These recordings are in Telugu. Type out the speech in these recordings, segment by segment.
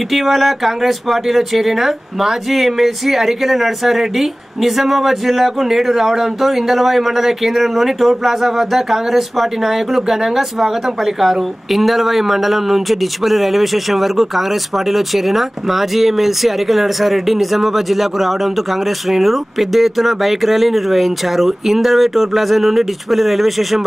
ఇటీవల కాంగ్రెస్ పార్టీలో చేరిన మాజీ ఎమ్మెల్సీ అరికెల నరసారెడ్డి నిజామాబాద్ జిల్లాకు నేడు రావడంతో ఇందలవాయి మండల కేంద్రంలోని టోల్ ప్లాజా వద్ద కాంగ్రెస్ పార్టీ నాయకులు ఘనంగా స్వాగతం పలికారు. ఇందలవాయి మండలం నుంచి డిచ్పల్లి రైల్వే స్టేషన్ వరకు కాంగ్రెస్ పార్టీలో చేరిన మాజీ ఎమ్మెల్సీ అరికెల నరసారెడ్డి నిజామాబాద్ జిల్లాకు రావడంతో కాంగ్రెస్ శ్రేణులు పెద్ద ఎత్తున బైక్ ర్యాలీ నిర్వహించారు. ఇందలవాయి టోల్ ప్లాజా నుండి డిచ్పల్లి రైల్వే స్టేషన్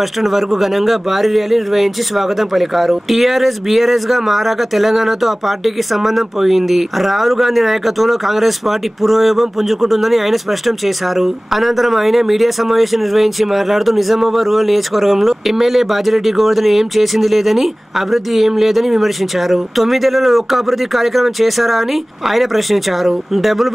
బస్టాండ్ వరకు ఘనంగా భారీ ర్యాలీ నిర్వహించి స్వాగతం పలికారు. టీఆర్ఎస్ బీఆర్ఎస్గా మారాక తెలంగాణతో ఆ పార్టీకి సంబంధం పోయింది. రాహుల్ గాంధీ నాయకత్వంలో కాంగ్రెస్ పార్టీ పురోయోగం పుంజుకుంటుందని ఆయన స్పష్టం చేశారు. అనంతరం ఆయన మీడియా సమావేశం నిర్వహించి మాట్లాడుతూ నిజామాబాద్ రూరల్ నియోజకవర్గంలో ఎమ్మెల్యే బాజిరెడ్డి గోవర్ధన్ ఏం చేసింది లేదని అభివృద్ధి ఏం లేదని విమర్శించారు. తొమ్మిదేళ్ళలో ఒక్క అభివృద్ధి కార్యక్రమం చేశారా అని ఆయన ప్రశ్నించారు. డబుల్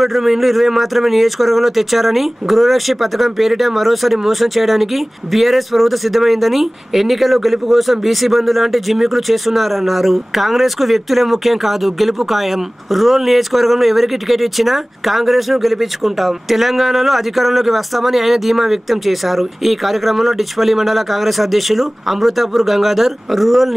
బెడ్రూమ్ ఇండ్లు ఇరవై మాత్రమే నియోజకవర్గంలో తెచ్చారని గృహరక్షి పథకం పేరిట మరోసారి మోసం చేయడానికి బీఆర్ఎస్ ప్రభుత్వం సిద్ధమైందని ఎన్నికల్లో గెలుపు కోసం బీసీ బంధు లాంటి జిమ్మికులు చేస్తున్నారన్నారు. కాంగ్రెస్కు వ్యక్తులే ముఖ్యం కాదు గెలుపు గెలుపు ఖాయం. రూరల్ నియోజకవర్గంలో ఎవరికి టికెట్ ఇచ్చినా కాంగ్రెస్ను గెలిపించుకుంటాం. తెలంగాణలో అధికారంలోకి వస్తామని ఆయన ధీమా వ్యక్తం చేశారు. ఈ కార్యక్రమంలో డిచ్పల్లి మండల కాంగ్రెస్ అధ్యక్షులు అమృతాపూర్ గంగాధర్ రూరల్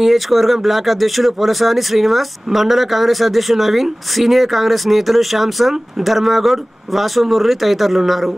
నియోజకవర్గం బ్లాక్ అధ్యక్షులు పొలసాని శ్రీనివాస్ మండల కాంగ్రెస్ అధ్యక్షుడు నవీన్ సీనియర్ కాంగ్రెస్ నేతలు శాంసంగ్ ధర్మాగౌడ్ వాసు మురళి తదితరులున్నారు.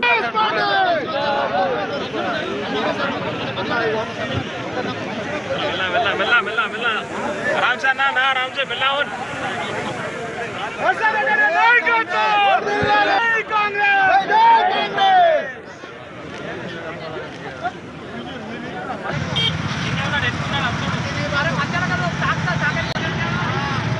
రామ్ నా రామ్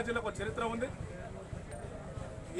నిజామాబాద్ జిల్లాకు ఒక చరిత్ర ఉంది.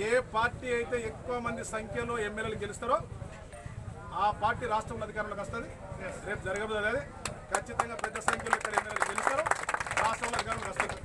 ఏ పార్టీ అయితే ఎక్కువ మంది సంఖ్యలో ఎమ్మెల్యేలు గెలుస్తారో ఆ పార్టీ రాష్ట్రంలో అధికారంలోకి వస్తుంది. రేపు జరగబోదు ఖచ్చితంగా పెద్ద సంఖ్యలో ఇక్కడ ఎమ్మెల్యేలు గెలుస్తారు. రాష్ట్రంలో అధికారంలోకి వస్తుంది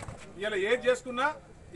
ఇలా ఏది చేసుకున్నా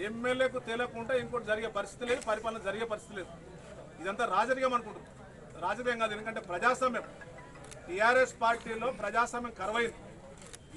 ఎమ్మెల్యేకు తెలియకుండా ఇంకోటి జరిగే పరిస్థితి లేదు పరిపాలన జరిగే పరిస్థితి లేదు. ఇదంతా రాజకీయం అనుకుంటుంది రాజకీయం కాదు ఎందుకంటే ప్రజాస్వామ్యం. టీఆర్ఎస్ పార్టీలో ప్రజాస్వామ్యం కరువైంది.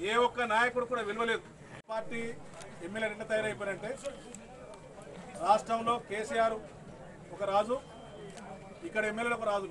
ఏ ఒక్క నాయకుడు కూడా విలువలేదు. పార్టీ ఎమ్మెల్యే రెండు తయారైపోయారంటే రాష్ట్రంలో కేసీఆర్ ఒక రాజు ఇక్కడ ఎమ్మెల్యేలు ఒక రాజు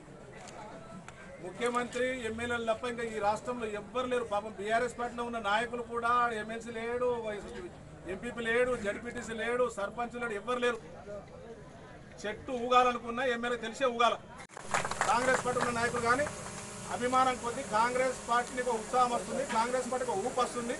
ముఖ్యమంత్రి ఎమ్మెల్యేలు తప్ప ఇంకా ఈ రాష్ట్రంలో ఎవ్వరు లేరు. పాపం బీఆర్ఎస్ పార్టీలో ఉన్న నాయకులు కూడా ఎమ్మెల్సీ లేడు ఎంపీపీ లేడు జడ్పీటీసీ లేడు సర్పంచ్ లేడు ఎవ్వరు లేరు. చెట్టు ఊగాలనుకున్నా ఎమ్మెల్యే తెలిసే ఊగాల. కాంగ్రెస్ పార్టీ ఉన్న నాయకులు కానీ అభిమానం కొద్దీ కాంగ్రెస్ పార్టీకి ఒక ఉత్సాహం వస్తుంది కాంగ్రెస్ పార్టీకి ఒక ఊపు వస్తుంది.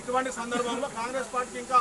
ఇటువంటి సందర్భంలో కాంగ్రెస్ పార్టీకి ఇంకా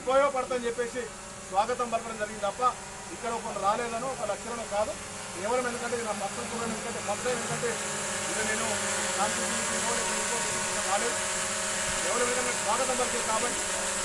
ఉపయోగపడుతుందని చెప్పేసి స్వాగతం పలకడం జరిగింది తప్ప ఇక్కడ ఒకరు రాలేదనో ఒక లక్షణం కాదు. కేవలం ఎందుకంటే నా మొత్తం చూడండి ఎందుకంటే మొత్తం ఎందుకంటే ఇది నేను రాలేదు. ఎవరు ఎందుకంటే స్వాగతం పలికారు కాబట్టి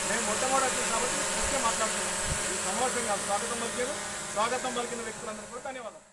నేను మొట్టమొదటి వచ్చింది కాబట్టి ముఖ్యం మాట్లాడుతున్నాను. ఈ సమావేశం కాదు స్వాగతం పలికారు. స్వాగతం పలికిన వ్యక్తులందరూ కూడా ధన్యవాదాలు.